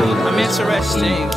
I'm interesting.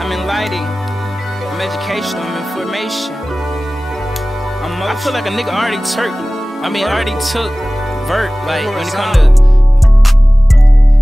I'm enlightening. I'm educational. I'm information. I'm I feel like a nigga already took. I mean, already took vert. Like when it come to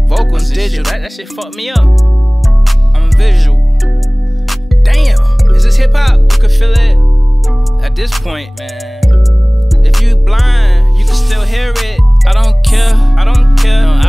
vocals, digital. That, that shit fucked me up. I'm visual. Damn, is this hip hop? You can feel it at this point, man. If you blind, you can still hear it. I don't care. I don't care. No,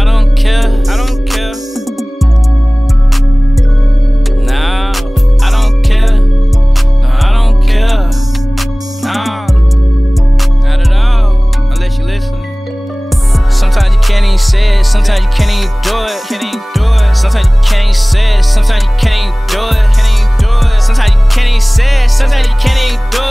say it. Sometimes you can't even do it. Can't even do it. Sometimes you can't even say it. Sometimes you can't even do it. Can't even do it. Sometimes you can't even say it. Sometimes you can't even do it.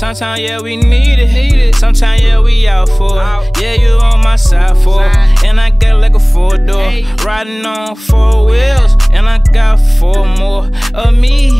Sometimes yeah we need it. Need it. Sometimes yeah we out for it. Yeah you on my side for it. And I got like a four door. Riding on four wheels. And I got four more of me.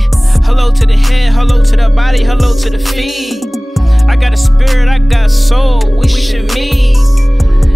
Hello to the head. Hello to the body. Hello to the feet. I got a spirit. I got soul. We, should meet.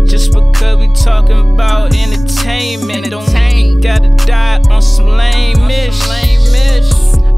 Just because we talking about entertainment, don't mean we gotta die on some lame ish.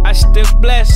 I still bless,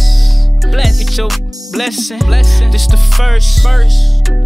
bless. Get your blessing. blessing. This the first, first.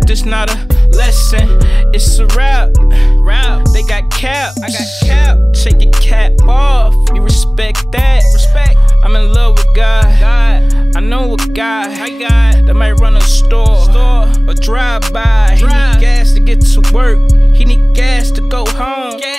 This not a lesson. It's a rap, rap. They got cap, I got cap. Take your cap off. You respect that, respect. I'm in love with God. God. I know a guy, I got that might run a store, store. or drive by. He need gas to get to work. He need gas to go home. Gas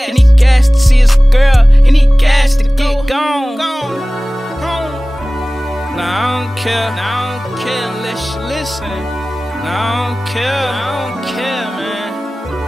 care. I don't care unless you listen. I don't care. I don't care, man.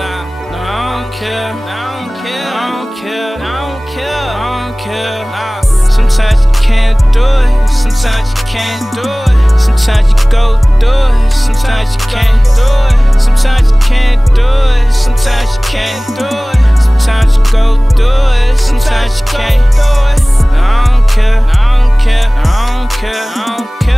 Nah, nah, I don't care. I don't care. I don't care. I don't care. I don't care. Nah. Sometimes you can't do it. Sometimes you can't do it. Sometimes you go do it. Sometimes you can't